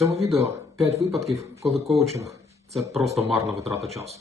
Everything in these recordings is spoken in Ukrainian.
цьому відео 5 випадків, коли коучинг це просто марна витрата часу.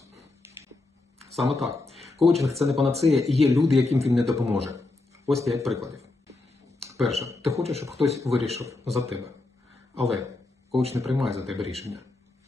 Саме так. Коучинг це не панацея і є люди, яким він не допоможе. Ось 5 прикладів. Перше, ти хочеш, щоб хтось вирішив за тебе. Але коуч не приймає за тебе рішення.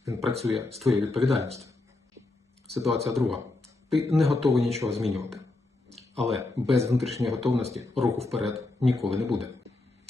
Він працює з твоєю відповідальністю. Ситуація друга. Ти не готовий нічого змінювати. Але без внутрішньої готовності руху вперед ніколи не буде.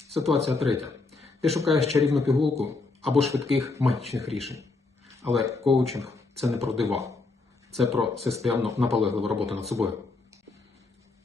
Ситуація третя. Ти шукаєш чарівну пігулку або швидких магічних рішень. Але коучинг це не про дива, це про системну наполегливу роботу над собою.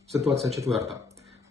Ситуація четверта.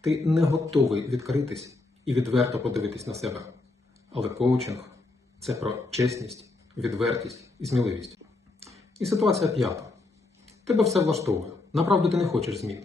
Ти не готовий відкритись і відверто подивитись на себе. Але коучинг це про чесність, відвертість і сміливість. І ситуація п'ята. Тебе все влаштовує. Направду ти не хочеш змін.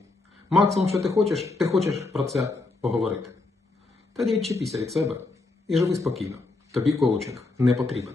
Максимум, що ти хочеш, ти хочеш про це поговорити. Тоді відчепіся від себе і живи спокійно. Тобі коучинг не потрібен.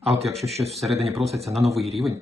А от якщо щось всередині проситься на новий рівень,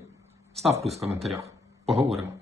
став плюс в коментарях. Поговоримо.